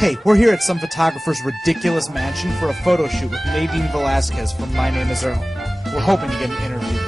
Hey, we're here at some photographer's ridiculous mansion for a photo shoot with Nadine Velazquez from My Name Is Earl. We're hoping to get an interview.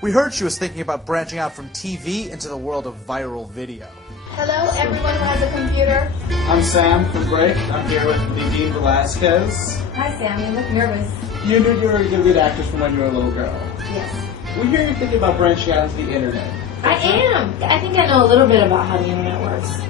We heard she was thinking about branching out from TV into the world of viral video. Hello, everyone who has a computer. I'm Sam from Break. I'm here with Nadine Velazquez. Hi, Sam. You look nervous. You knew you were a lead actress from when you were a little girl. Yes. We hear you're thinking about branching out into the internet. I am. I think I know a little bit about how the internet works.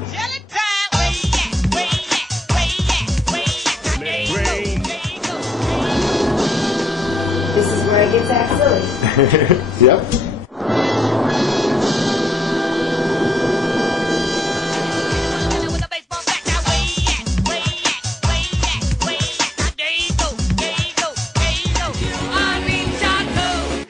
This is where it gets act silly. Yep.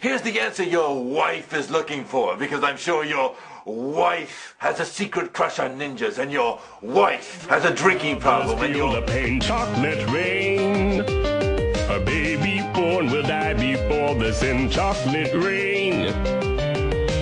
Here's the answer your wife is looking for, because I'm sure your wife has a secret crush on ninjas, and your wife has a drinking problem, and Feel your the pain, chocolate rain. Before the sin, chocolate rain.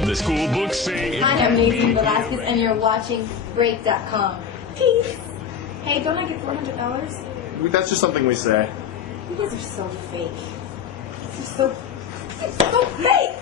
The school books say. Hi, I'm Nadine Velazquez, and you're watching Break.com. Peace. Hey, don't I get $400? That's just something we say. You guys are so fake. You're so, you're so fake!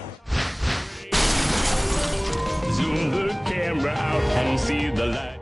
Zoom the camera out and see the light.